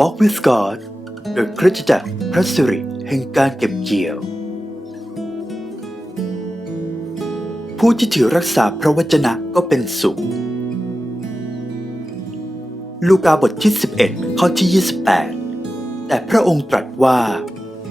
Walk with God โดยคริสตจักรพระสิริแห่งการเก็บเกี่ยว ผู้ที่ถือรักษาพระวจนะก็เป็นสุข ลูกาบทที่ 11 ข้อที่ 28 แต่พระองค์ตรัสว่า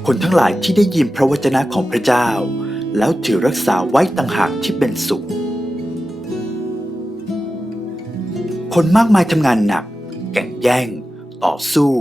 คนทั้งหลายที่ได้ยินพระวจนะของพระเจ้า แล้วถือรักษาไว้ต่างหากที่เป็นสุข คนมากมายทำงานหนักแข่งแย่ง ต่อสู้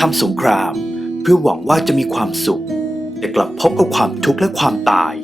ทำสงคราม เพื่อหวังว่าจะมีความสุข แต่กลับพบกับความทุกข์และความตาย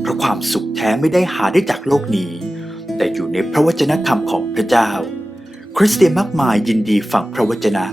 เพราะความสุขแท้ไม่ได้หาได้จากโลกนี้ แต่อยู่ในพระวจนะคำของพระเจ้า คริสเตียนมากมายยินดีฟังพระวจนะ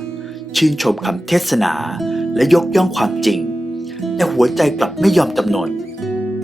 ชื่นชมคำเทศนาและยกย่องความจริง แต่หัวใจกลับไม่ยอมจำนน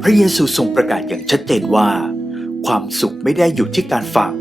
พระเยซูทรงประกาศอย่างชัดเจนว่า ความสุขไม่ได้อยู่ที่การฟัง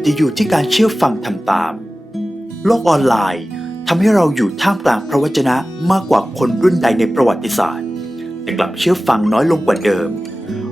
แต่อยู่ที่การเชื่อฟังทำตาม โลกออนไลน์ ทำให้เราอยู่ท่ามกลางพระวจนะมากกว่าคนรุ่นใดในประวัติศาสตร์ แต่กลับเชื่อฟังน้อยลงกว่าเดิม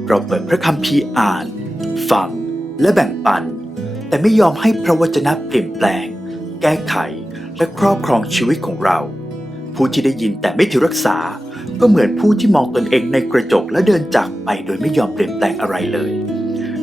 เราเปิดพระคัมภีร์อ่าน ฟัง และแบ่งปัน แต่ไม่ยอมให้พระวจนะเปลี่ยนแปลง แก้ไขและครอบครองชีวิตของเรา ผู้ที่ได้ยินแต่ไม่ถือรักษา ก็เหมือนผู้ที่มองตนเองในกระจกและเดินจากไปโดยไม่ยอมเปลี่ยนแปลงอะไรเลย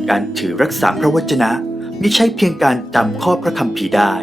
การถือรักษาพระวจนะไม่ใช่เพียงการจำข้อพระคัมภีร์ได้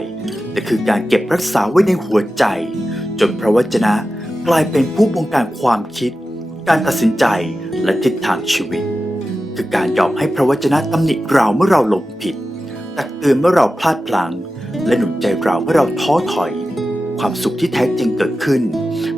แต่คือการเก็บรักษาไว้ในหัวใจ จนพระวจนะกลายเป็นผู้บงการความคิด การตัดสินใจและทิศทางชีวิต คือการยอมให้พระวจนะตำหนิเราเมื่อเราหลงผิด ตักเตือนเมื่อเราพลาดพลั้ง และหนุนใจเราเมื่อเราท้อถอย ความสุขที่แท้จริงเกิดขึ้น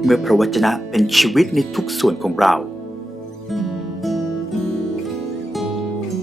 เมื่อพระวจนะเป็นชีวิตในทุกส่วนของเรา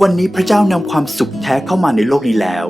วันนี้พระเจ้านำความสุขแท้เข้ามาในโลกนี้แล้ว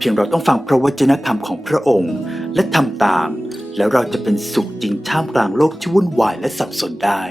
เพียงเราต้องฟังพระวจนะธรรมของพระองค์ และทำตาม แล้วเราจะเป็นสุขจริงท่ามกลางโลกที่วุ่นวายและสับสนได้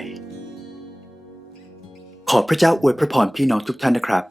ขอพระเจ้าอวยพระพรพี่น้องทุกท่านนะครับ